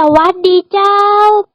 สวัสดีเจ้า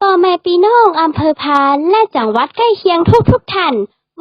ป่อแม่พี่น้องอำเภอพานและจังหวัดใกล้เคียงทุกทุกท่าน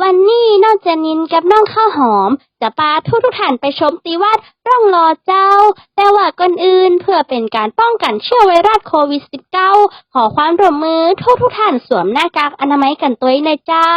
วันนี้น้องเจนินกับน้องข้าวหอม จะพาทุกทุกท่านไปชมตีวัดร่องรอเจ้า แต่ว่าก่อนอื่นเพื่อเป็นการป้องกันเชื้อไวรัสโควิด -19 ขอความร่วมมือทุกทุกท่านสวมหน้ากากอนามัยกันตัวเองนะเจ้า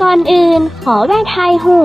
ก่อนอื่นขอแวะไทยหู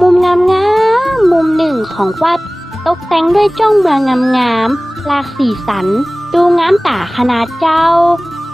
มุมงามงามมุมหนึ่งของวัด ตกแต่งด้วยจ้องเมืองงามงามหลากสีสัน ดูงามตาขนาดเจ้า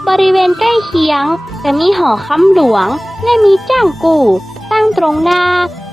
บริเวณใกล้เคียง จะมีหอคำหลวง และมีจ้างกู่ ตั้งตรงหน้า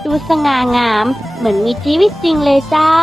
ดูสง่างาม เหมือนมีชีวิตจริงเลยเจ้า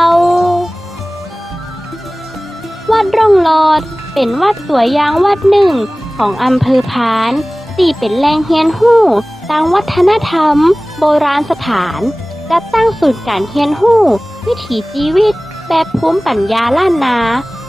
วัดร่องลอด เป็นวัดสวยยางวัดหนึ่งของอำเภอพานที่เป็นแหล่งเฮียนหู้ทางวัฒนธรรม โบราณสถาน และตั้งศูนย์การเฮียนหู้ วิถีชีวิต แบบภูมิปัญญาล้านนา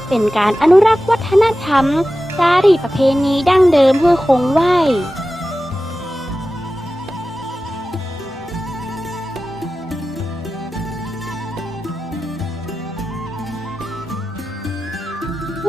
เป็นการอนุรักษ์วัฒนธรรม จารีประเพณีดั้งเดิมเพื่อคงไว้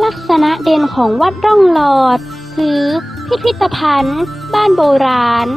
ลักษณะเด่นของวัดร่องหลอด คือพิพิธภัณฑ์ บ้านโบราณ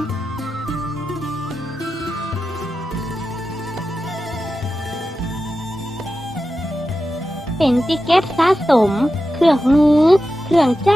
เป็นติเกตสะสม เครื่องมือ เครื่องใจ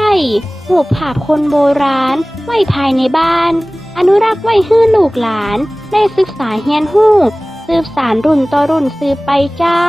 หูปภาพคนโบราณ ไว้ภายในบ้าน อนุรักษ์ไว้ให้ลูกหลาน ได้ศึกษาเฮียนหู้ สืบสารรุ่นต่อรุ่นสืบไปเจ้า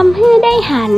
ทำให้ได้หัน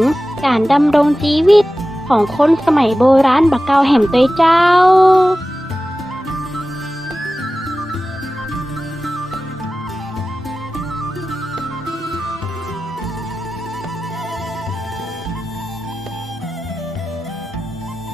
การดำรงชีวิตของคนสมัยโบราณบักเกาแห่มตัวเจ้า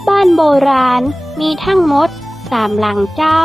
บ้านโบราณมีทั้งหมดสามหลังเจ้า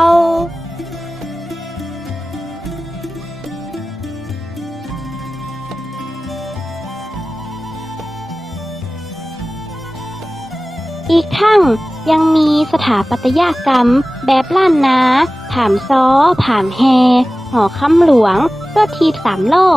อีกทั้งยังมีสถาปัตยกรรม แบบล้านนาผามซ้อ ผามแฮ หอคำหลวงรถทีบสามล้อ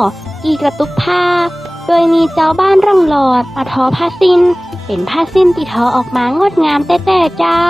อีกระตุกผ้า โดยมีเจ้าบ้านร่องหลอดมาทอผ้าสิ้น เป็นผ้าสิ้นที่ทอออกมางดงามแต่แต่เจ้า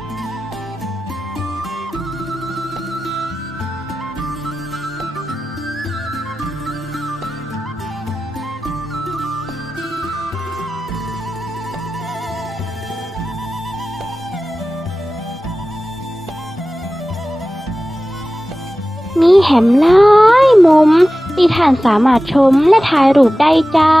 มีแหมหลายมุมที่ท่านสามารถชมและถ่ายรูปได้เจ้า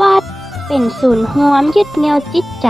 วัดเป็นศูนย์รวมยึดเหนี่ยวจิตใจ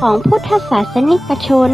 ของพุทธศาสนิกชน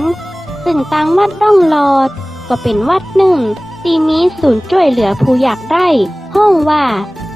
ซึ่งต่างวัดร่องลอด ก็เป็นวัดหนึ่งที่มีศูนย์ช่วยเหลือผู้อยากได้ห้องว่า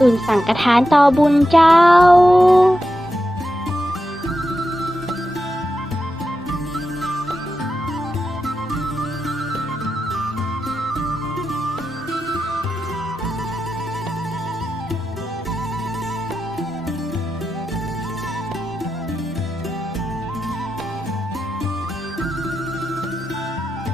ศูนสังฆทานต่อบุญเจ้า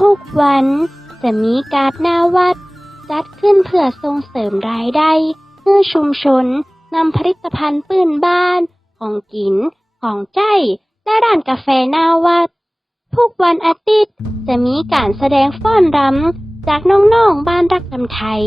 ทุกวันจะมีการหน้าวัด จัดขึ้นเพื่อส่งเสริมรายได้เพื่อชุมชนนำผลิตภัณฑ์ปื้นบ้านของกิน ของใจ และร้านกาแฟหน้าวัด ทุกวันอาทิตย์จะมีการแสดงฟ้อนรำจากน้องๆบ้านรักกำไทย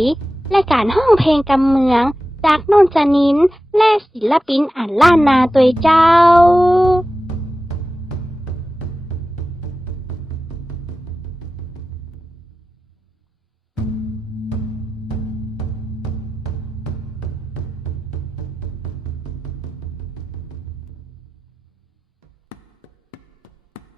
และการห้องเพลงกำเมืองจากนนจนินและศิลปินอันล้านนาตัวเจ้า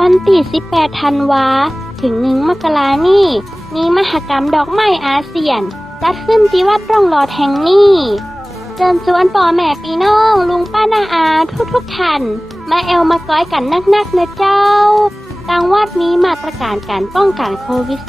วันที่18ธันวา ถึง1มกรานี่ มีมหกรรมดอกไม้อาเซียน จัดขึ้นที่วัดร่องรอดแห่งนี้เชิญชวนป่อแม่ปีน้อง ลุงป้านาอาทุกทุกท่านมาแอลมาก้อยกันนักๆนะเจ้าต่างวัดมีมาตรการการป้องกันโควิด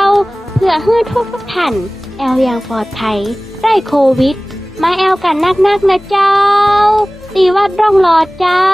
-19 เพื่อให้ทุกทุกท่านแอลอย่างปลอดภัยได้โควิด มาแอลกันนักๆนะเจ้าตีวัดร่องรอดเจ้า